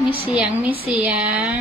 มีเสียงมีเสียง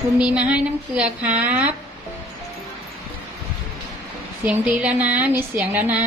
คุณมีมาให้น้ำเกลือครับ เสียงดีแล้วนะ มีเสียงแล้วนะ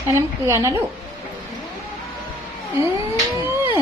ให้น้ำเกลือนะลูกเออ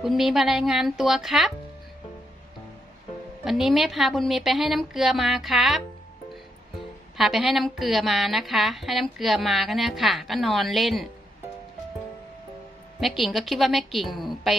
คุณมีมารายงานตัวครับ วันนี้แม่พาบุญมีไปให้น้ำเกลือมาครับ พาไปให้น้ำเกลือมานะคะ ให้น้ำเกลือมาก็เนี่ยค่ะ ก็นอนเล่น แม่กิ่งก็คิดว่าแม่กิ่งไป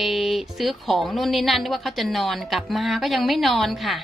ซื้อของนู่นนี่นั่นนึกว่าเขาจะนอนกลับมาก็ยังไม่นอนค่ะ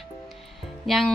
ยัง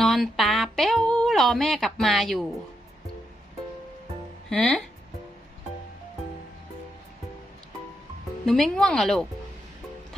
นอนตาเป้วรอแม่กลับมาอยู่ฮะหนูไม่ง่วงเหรลูก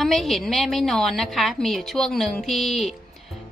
ถ้าไม่เห็นแม่ไม่นอนนะคะ มีอยู่ช่วงหนึ่งที่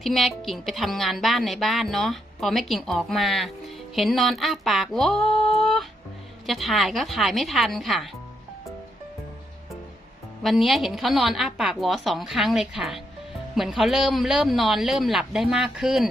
ที่แม่กิ่งไปทำงานบ้านในบ้านเนาะพอแม่กิ่งออกมา เห็นนอนอ้าปากวอจะถ่ายก็ถ่ายไม่ทันค่ะ วันนี้เห็นเขานอนอ้าปากวอสองครั้งเลยค่ะ เหมือนเขาเริ่มเริ่มนอนเริ่มหลับได้มากขึ้น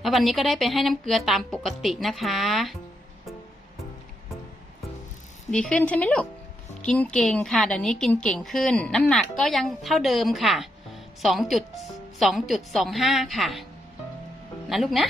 แล้ววันนี้ก็ได้ไปให้น้ำเกลือตามปกตินะคะ ดีขึ้นใช่ไหมลูก กินเก่งค่ะเดี๋ยวนี้กินเก่งขึ้น น้ำหนักก็ยังเท่าเดิมค่ะสองจุดสองจุดสองห้าค่ะ นะลูกนะ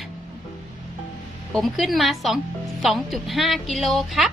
ผมขึ้นมาสองสองจุดห้ากิโลครับ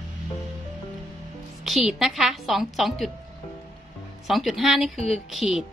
ขีดนะคะสองสองจุดสองจุดห้านี่คือขีด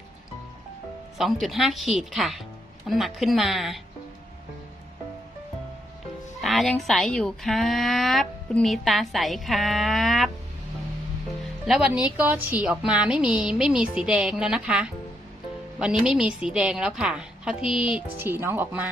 สองจุดห้าขีดค่ะ น้ำหนักขึ้นมา ตายังใสอยู่ครับ คุณมีตาใสครับ แล้ววันนี้ก็ฉี่ออกมาไม่มีไม่มีสีแดงแล้วนะคะ วันนี้ไม่มีสีแดงแล้วค่ะ เท่าที่ฉี่น้องออกมา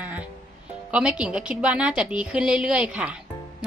ก็ไม่กิ่งก็คิดว่าน่าจะดีขึ้นเรื่อยๆค่ะ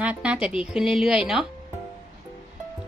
น่าน่าจะดีขึ้นเรื่อยๆเนาะ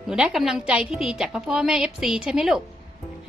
หนูได้กำลังใจที่ดีจากพ่อพ่อแม่เอฟซีใช่ไหมลูก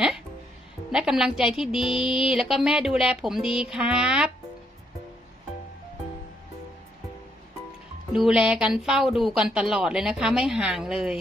ฮะได้กำลังใจที่ดี แล้วก็แม่ดูแลผมดีครับ ดูแลกันเฝ้าดูกันตลอดเลยนะคะ ไม่ห่างเลย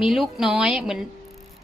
มีลูกน้อยเหมือน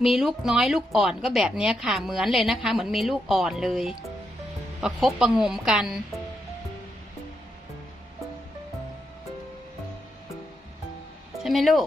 มีลูกน้อยลูกอ่อนก็แบบนี้ค่ะเหมือนเลยนะคะ เหมือนมีลูกอ่อนเลย ประคบประงมกัน ใช่ไหมลูก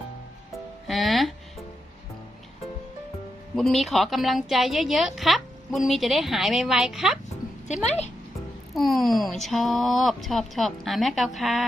ฮะบุญมีขอกำลังใจเยอะๆครับ บุญมีจะได้หายไวๆครับ ใช่ไหมอือชอบชอบชอบอะแม่เกาค้า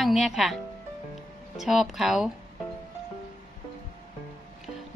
งเนี่ยค่ะ ชอบเขา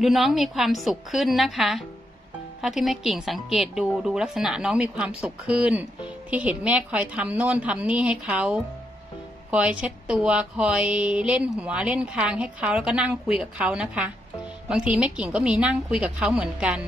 ดูน้องมีความสุขขึ้นนะคะเท่าที่แม่กิ่งสังเกตดูดูลักษณะน้องมีความสุขขึ้น ที่เห็นแม่คอยทำโน่นทำนี่ให้เขาคอยเช็ดตัวคอยเล่นหัวเล่นคางให้เขาแล้วก็นั่งคุยกับเขานะคะ บางทีแม่กิ่งก็มีนั่งคุยกับเขาเหมือนกัน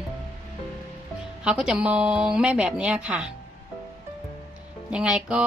เขาก็จะมองแม่แบบนี้ค่ะ ยังไงก็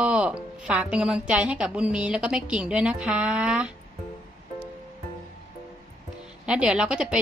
ฝากเป็นกำลังใจให้กับบุญมีแล้วก็แม่กิ่งด้วยนะคะ แล้วเดี๋ยวเราก็จะไป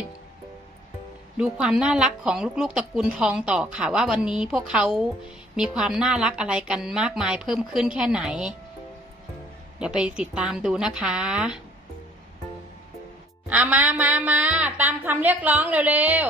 ดูความน่ารักของลูกๆตระกูลทองต่อค่ะว่าวันนี้พวกเขามีความน่ารักอะไรกันมากมายเพิ่มขึ้นแค่ไหน เดี๋ยวไปติดตามดูนะคะอามามามาตามคำเรียกร้องเร็ว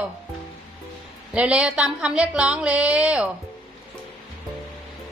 ๆเร็วๆตามคำเรียกร้องเร็ว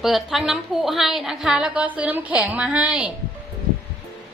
เปิดทั้งน้ำพุให้นะคะ แล้วก็ซื้อน้ำแข็งมาให้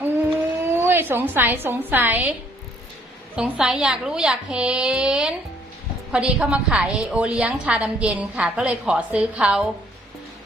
อุ้ยสงสัยสงสัย สงสัยอยากรู้อยากเห็น พอดีเขามาขายโอเลี้ยงชาดำเย็นค่ะ ก็เลยขอซื้อเขา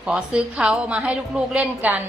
ขอซื้อเขามาให้ลูกๆเล่นกัน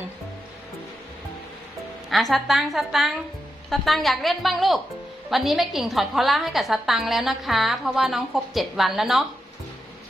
อะสตังสตังสตังอยากเล่นบ้างลูก วันนี้แม่กิ่งถอดคอล่าให้กับสตังแล้วนะคะ เพราะว่าน้องครบเจ็ดวันแล้วเนาะ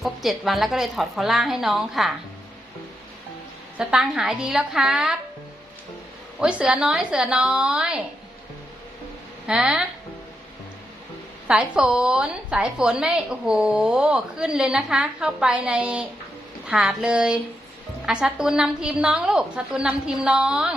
ครบเจ็ดวันแล้วก็เลยถอดคอล่าให้น้องค่ะ สตังหายดีแล้วครับโอ้ยเสือน้อยเสือน้อยฮะ สายฝน สายฝนไม่โอ้โห ขึ้นเลยนะคะ เข้าไปในถาดเลยอาชาตูนนำทีมน้องลูกชาตูนนำทีมน้อง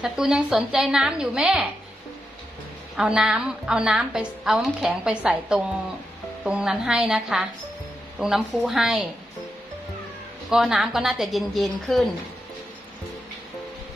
ชาตูนยังสนใจน้ำอยู่แม่ เอาน้ำเอาน้ำไปเอาน้ำแข็งไปใส่ตรงตรงนั้นให้นะคะ ตรงน้ำพุให้ ก็น้ำก็น่าจะเย็นเย็นขึ้น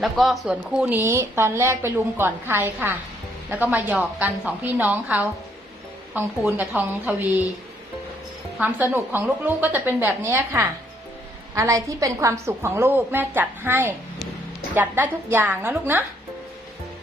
แล้วก็ส่วนคู่นี้ตอนแรกไปลุมก่อนใครค่ะ แล้วก็มาหยอกกันสองพี่น้องเขาทองพูนกับทองทวี ความสนุกของลูกๆก็จะเป็นแบบนี้ค่ะ อะไรที่เป็นความสุขของลูกแม่จัดให้ จัดได้ทุกอย่างนะลูกนะ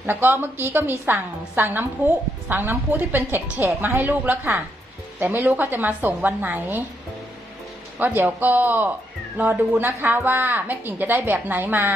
แล้วก็เมื่อกี้ก็มีสั่งสั่งน้ำพุ สั่งน้ำพุที่เป็นแฉกๆมาให้ลูกแล้วค่ะ แต่ไม่รู้เขาจะมาส่งวันไหน ก็เดี๋ยวก็รอดูนะคะว่าแม่กิ่งจะได้แบบไหนมา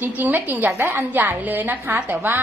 จริง ๆ แม่กิ่งอยากได้อันใหญ่เลยนะคะ แต่ว่า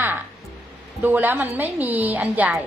ดูแล้วมันไม่มีอันใหญ่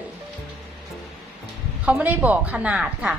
เขาไม่ได้บอกขนาดค่ะ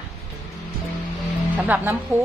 สำหรับน้ำพุ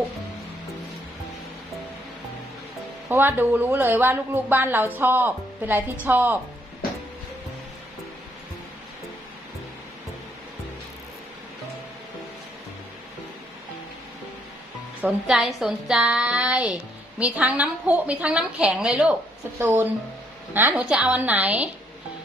เพราะว่าดูรู้เลยว่าลูกๆบ้านเราชอบ เป็นอะไรที่ชอบ สนใจสนใจ มีทั้งน้ำพุมีทั้งน้ำแข็งเลยลูกสตูนฮะหนูจะเอาอันไหน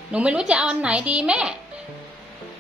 หนูไม่รู้จะเอาอันไหนดีแม่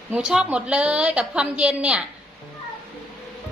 หนูชอบหมดเลยกับความเย็นเนี่ย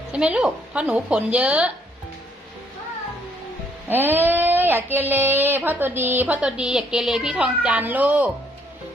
ใช่ไหมลูก เพราะหนูขนเยอะ เอ๊ะอย่าเกเรพ่อตัวดีพ่อตัวดีอย่าเกเรพี่ทองจันลูก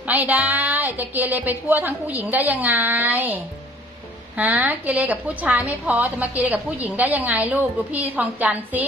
ไม่ได้ จะเกเรไปทั่วทั้งผู้หญิงได้ยังไงฮะเกเรกับผู้ชายไม่พอจะมาเกเรกับผู้หญิงได้ยังไงลูกดูพี่ทองจันสิ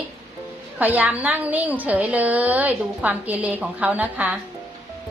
พยายามนั่งนิ่งเฉยเลย ดูความเกเรของเขานะคะ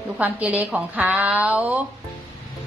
ดูความเกเรของเขา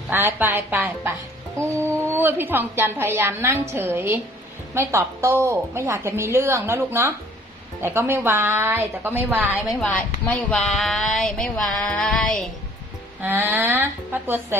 ไปไปไปไปอู้ยพี่ทองจันพยายามนั่งเฉย ไม่ตอบโต้ ไม่อยากจะมีเรื่องนะลูกเนาะแต่ก็ไม่วาย แต่ก็ไม่วาย ไม่วาย ไม่วาย ไม่วายอ่าพระตัวแส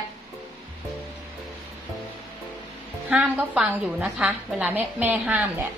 บ ห้ามก็ฟังอยู่นะคะ เวลาแม่แม่ห้ามเนี่ย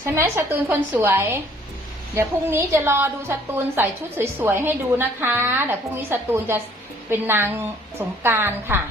ใช่ไหมชาตูนคนสวย ดี๋ยวพรุ่งนี้จะรอดูสตูนใส่ชุดสวยๆให้ดูนะคะเดี๋ยวพรุ่งนี้สตูนจะเป็นนางสงการค่ะ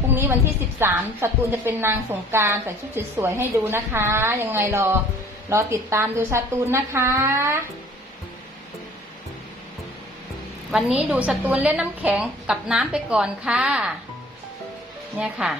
พรุ่งนี้วันที่ 13สตูนจะเป็นนางสงการใส่ชุดสวยๆให้ดูนะคะ ยังไงรอรอติดตามดูสตูนนะคะ วันนี้ดูสตูนเล่นน้ำแข็งกับน้ำไปก่อนค่ะ เนี่ยค่ะ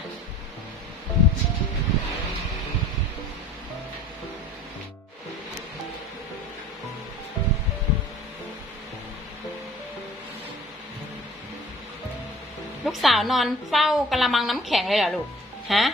กสาวนอนเฝ้ากระมังน้ำแข็งเลยเหรอลูกฮะ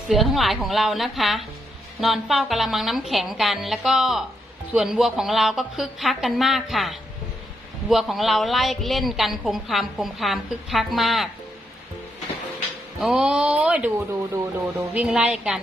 เสือทั้งหลายของเรานะคะ นอนเฝ้ากระมังน้ำแข็งกัน แล้วก็ส่วนวัวของเราก็คึกคักกันมากค่ะวัวของเราไล่เล่นกันโคมคามโคมคามคึกคักมาก โอ้ยดูดูดูดูดูวิ่งไล่กัน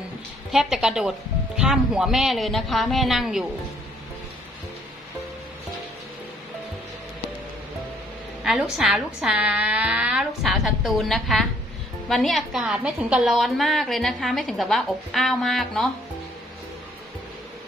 แทบจะกระโดดข้ามหัวแม่เลยนะคะ แม่นั่งอยู่ อะลูกสาวลูกสาว ลูกสาวสตูนนะคะ วันนี้อากาศไม่ถึงกับร้อนมากเลยนะคะ ไม่ถึงกับว่าอบอ้าวมากเนาะ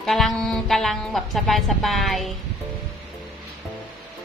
กำลังกำลังแบบสบายสบาย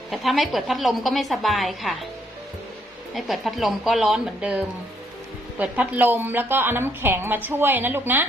แต่ถ้าไม่เปิดพัดลมก็ไม่สบายค่ะ ไม่เปิดพัดลมก็ร้อนเหมือนเดิม เปิดพัดลมแล้วก็เอาน้ำแข็งมาช่วยนะลูกนะ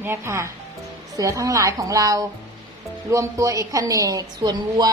เนี่ยค่ะ เสือทั้งหลายของเรา รวมตัวเอกเนกส่วนวัว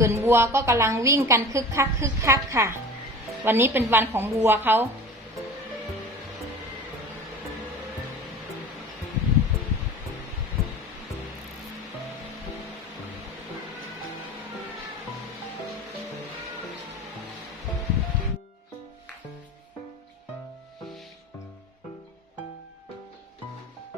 ส่วนวัวก็กำลังวิ่งกันคึกคักคึกคักค่ะ วันนี้เป็นวันของวัวเขา